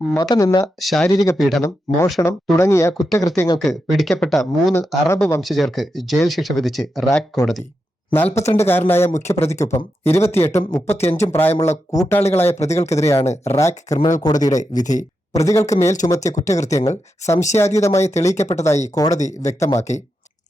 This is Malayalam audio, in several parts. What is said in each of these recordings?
മതനിന്ന ശാരീരിക പീഡനം മോഷണം തുടങ്ങിയ കുറ്റകൃത്യങ്ങൾക്ക് പിടിക്കപ്പെട്ട മൂന്ന് അറബ് വംശജർക്ക് ജയിൽ ശിക്ഷ വിധിച്ച് റാക് കോടതി. നാൽപ്പത്തിരണ്ടുകാരനായ മുഖ്യപ്രതിക്കൊപ്പം ഇരുപത്തിയെട്ടും മുപ്പത്തിയഞ്ചും പ്രായമുള്ള കൂട്ടാളികളായ പ്രതികൾക്കെതിരെയാണ് റാക് ക്രിമിനൽ കോടതിയുടെ വിധി. പ്രതികൾക്ക് മേൽ ചുമത്തിയ കുറ്റകൃത്യങ്ങൾ സംശയാതീതമായി തെളിയിക്കപ്പെട്ടതായി കോടതി വ്യക്തമാക്കി.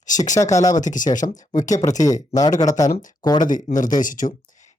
ശിക്ഷാ കാലാവധിക്ക് ശേഷം മുഖ്യപ്രതിയെ നാടുകടത്താനും കോടതി നിർദ്ദേശിച്ചു.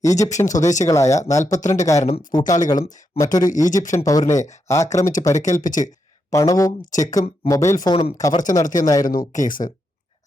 ഈജിപ്ഷ്യൻ സ്വദേശികളായ നാൽപ്പത്തിരണ്ടുകാരനും കൂട്ടാളികളും മറ്റൊരു ഈജിപ്ഷ്യൻ പൗരനെ ആക്രമിച്ച് പരിക്കേൽപ്പിച്ച് പണവും ചെക്കും മൊബൈൽ ഫോണും കവർച്ച നടത്തിയെന്നായിരുന്നു കേസ്.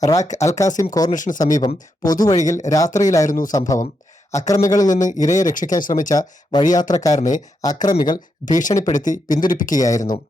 റാക്ക് അൽകാസിം കോർണേഷന് സമീപം പൊതുവഴിയിൽ രാത്രിയിലായിരുന്നു സംഭവം. അക്രമികളിൽ നിന്ന് ഇരയെ രക്ഷിക്കാൻ ശ്രമിച്ച വഴിയാത്രക്കാരനെ അക്രമികൾ ഭീഷണിപ്പെടുത്തി പിന്തിരിപ്പിക്കുകയായിരുന്നു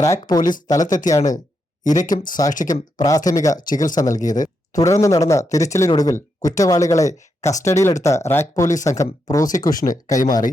റാക്ക് പോലീസ് സ്ഥലത്തെത്തിയാണ് ഇരയ്ക്കും സാക്ഷിക്കും പ്രാഥമിക ചികിത്സ നൽകിയത്. തുടർന്ന് നടന്ന തിരച്ചിലിനൊടുവിൽ കുറ്റവാളികളെ കസ്റ്റഡിയിലെടുത്ത റാക് പോലീസ് സംഘം പ്രോസിക്യൂഷന് കൈമാറി.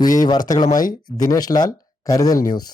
യു എ വാർത്തകളുമായി ദിനേഷ് ലാൽ കരുതൽ ന്യൂസ്.